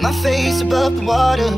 My face above the water.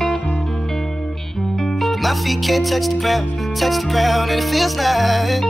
My feet can't touch the ground, touch the ground, and it feels like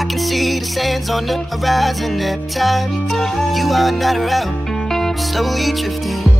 I can see the sands on the horizon every time you are not around. Slowly drifting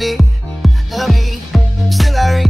me, love me. Still I ring